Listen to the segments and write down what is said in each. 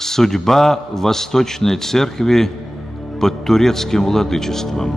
Судьба Восточной Церкви под турецким владычеством.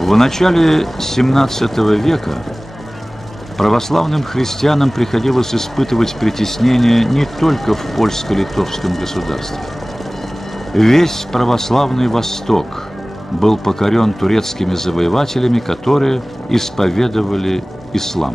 В начале XVII века православным христианам приходилось испытывать притеснение не только в польско-литовском государстве. Весь православный Восток был покорен турецкими завоевателями, которые исповедовали ислам.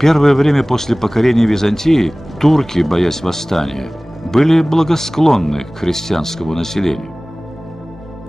Первое время после покорения Византии турки, боясь восстания, были благосклонны к христианскому населению.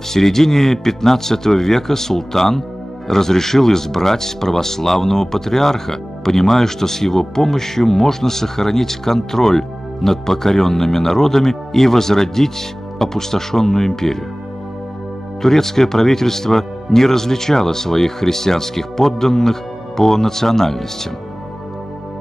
В середине 15 века султан разрешил избрать православного патриарха, понимая, что с его помощью можно сохранить контроль над покоренными народами и возродить опустошенную империю турецкое правительство не различало своих христианских подданных по национальностям.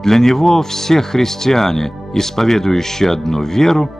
Для него все христиане, исповедующие одну веру,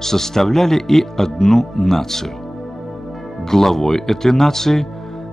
составляли и одну нацию. Главой этой нации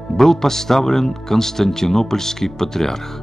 был поставлен Константинопольский патриарх.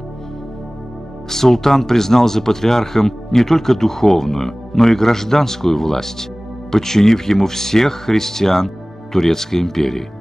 Султан признал за патриархом не только духовную, но и гражданскую власть, подчинив ему всех христиан Турецкой империи.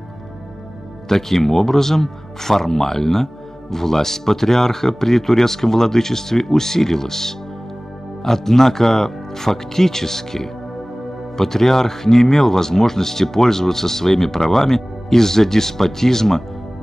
Таким образом, формально власть патриарха при турецком владычестве усилилась. Однако фактически патриарх не имел возможности пользоваться своими правами из-за деспотизма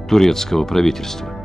турецкого правительства.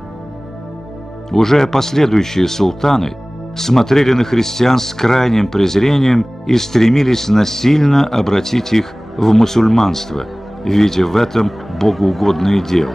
Уже последующие султаны смотрели на христиан с крайним презрением и стремились насильно обратить их в мусульманство – видя в этом богоугодное дело.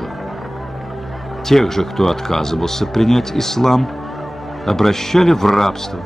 Тех же, кто отказывался принять ислам, обращали в рабство,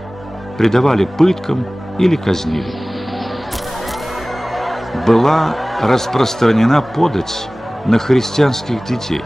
предавали пыткам или казнили. Была распространена подать на христианских детей.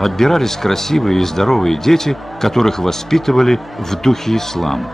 Отбирались красивые и здоровые дети, которых воспитывали в духе ислама.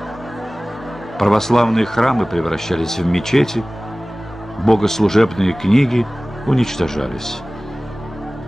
Православные храмы превращались в мечети – богослужебные книги уничтожались.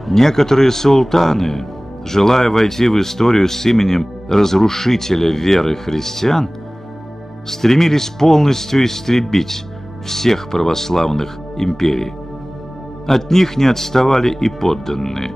Некоторые султаны, желая войти в историю с именем разрушителя веры христиан, стремились полностью истребить всех православных империй. От них не отставали и подданные.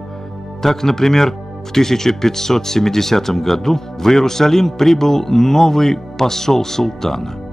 Так, например, в 1570 году в Иерусалим прибыл новый посол султана –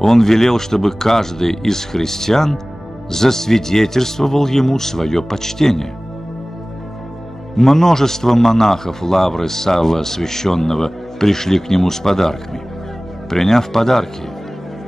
он велел, чтобы каждый из христиан засвидетельствовал ему свое почтение. Множество монахов лавры Савва Освященного пришли к нему с подарками. Приняв подарки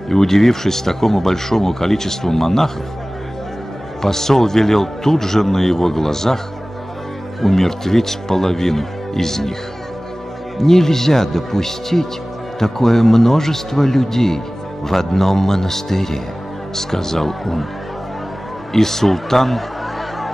и удивившись такому большому количеству монахов, посол велел тут же на его глазах умертвить половину из них. Нельзя допустить такое множество людей – в одном монастыре», — сказал он. И султан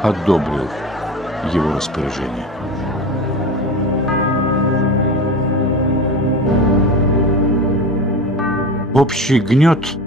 одобрил его распоряжение. Общий гнет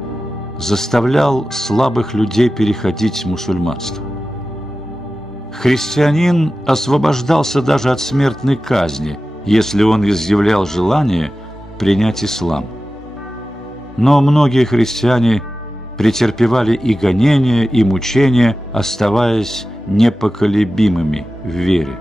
заставлял слабых людей переходить в мусульманство. Христианин освобождался даже от смертной казни, если он изъявлял желание принять ислам – но многие христиане претерпевали и гонения, и мучения, оставаясь непоколебимыми в вере.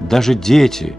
Даже дети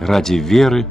ради веры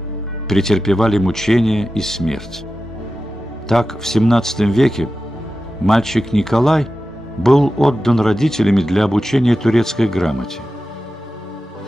претерпевали мучения и смерть. Так, в XVII веке мальчик Николай был отдан родителями для обучения турецкой грамоте.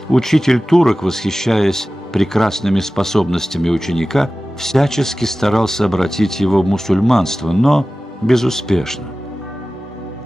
Учитель турок, восхищаясь прекрасными способностями ученика, всячески старался обратить его в мусульманство, но безуспешно.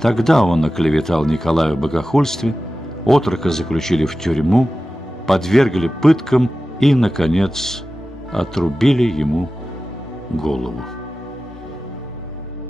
Тогда он оклеветал Николая в богохульстве, отрока заключили в тюрьму, подвергли пыткам и, наконец, отрубили ему голову.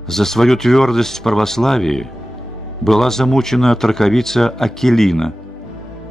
За свою твердость в православии была замучена траковица Акелина,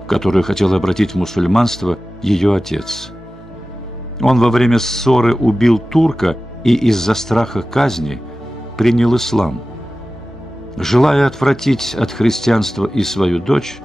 которую хотел обратить в мусульманство ее отец – он во время ссоры убил турка и из-за страха казни принял ислам. Желая отвратить от христианства и свою дочь,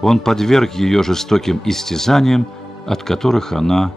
он подверг ее жестоким истязаниям, от которых она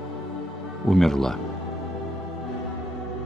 умерла.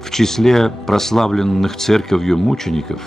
В числе прославленных церковью мучеников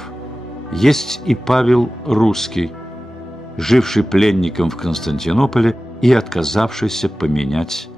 есть и Павел Русский, живший пленником в Константинополе и отказавшийся поменять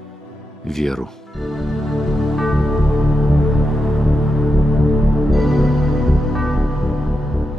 веру.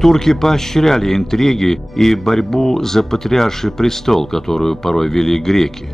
Турки поощряли интриги и борьбу за патриарший престол, которую порой вели греки.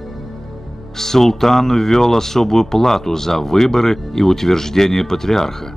Султан ввел особую плату за выборы и утверждение патриарха.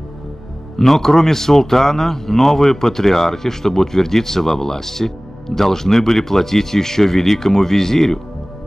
Но кроме султана, новые патриархи, чтобы утвердиться во власти, должны были платить еще великому визирю,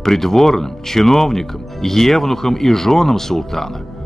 придворным, чиновникам, евнухам и женам султана –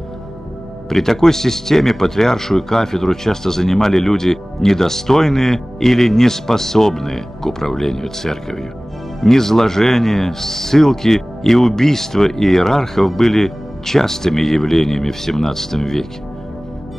при такой системе патриаршую кафедру часто занимали люди недостойные или неспособные к управлению церковью. Низложение, ссылки и убийства иерархов были частыми явлениями в XVII веке.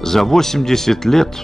За 80 лет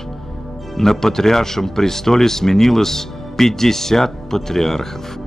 на патриаршем престоле сменилось 50 патриархов.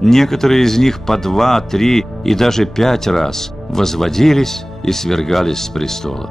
Некоторые из них по два, три и даже пять раз возводились и свергались с престола.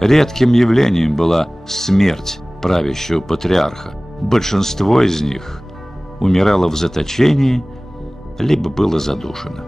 Редким явлением была смерть правящего патриарха. Большинство из них умирало в заточении, либо было задушено.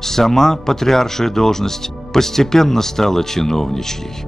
Сама патриаршая должность постепенно стала чиновничьей.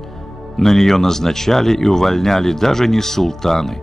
На нее назначали и увольняли даже не султаны,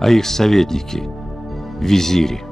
а их советники, визири.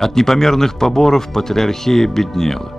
От непомерных поборов патриархия беднела.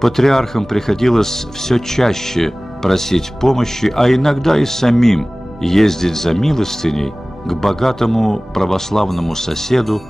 Патриархам приходилось все чаще просить помощи, а иногда и самим ездить за милостыней к богатому православному соседу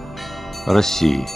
России.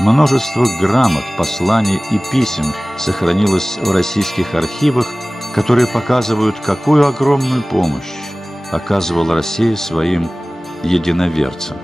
Множество грамот, посланий и писем сохранилось в российских архивах, которые показывают, какую огромную помощь оказывала Россия своим единоверцам.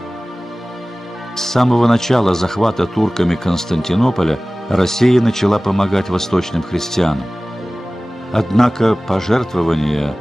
С самого начала захвата турками Константинополя Россия начала помогать восточным христианам. Однако пожертвования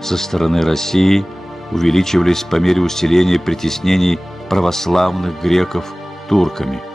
со стороны России увеличивались по мере усиления притеснений православных греков турками.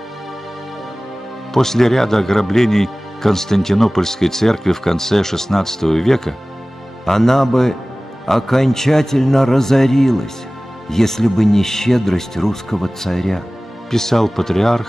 После ряда ограблений Константинопольской церкви в конце XVI века она бы окончательно разорилась, если бы не щедрость русского царя писал патриарх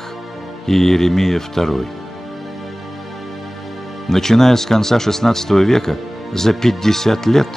Иеремия II. Начиная с конца XVI века, за 50 лет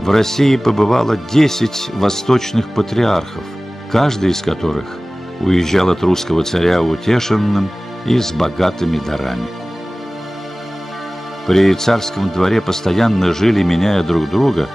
в России побывало 10 восточных патриархов, каждый из которых уезжал от русского царя утешенным и с богатыми дарами. При царском дворе постоянно жили, меняя друг друга,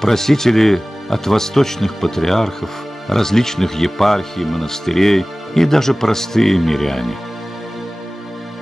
просители от восточных патриархов – различных епархий, монастырей и даже простые миряне.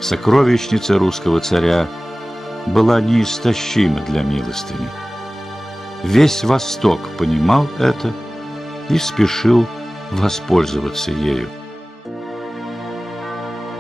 Сокровищница русского царя была неистощима для милостыни. Весь Восток понимал это и спешил воспользоваться ею.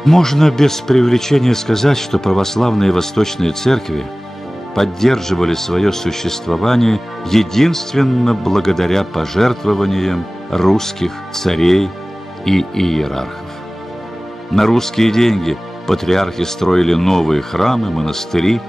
Можно без привлечения сказать, что православные восточные церкви поддерживали свое существование единственно благодаря пожертвованиям русских царей и иерархов. На русские деньги патриархи строили новые храмы, монастыри,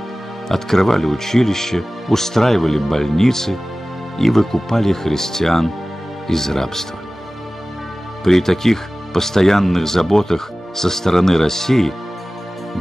открывали училища, устраивали больницы и выкупали христиан из рабства. При таких постоянных заботах со стороны России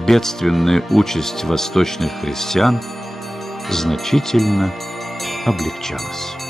бедственная участь восточных христиан значительно облегчалась.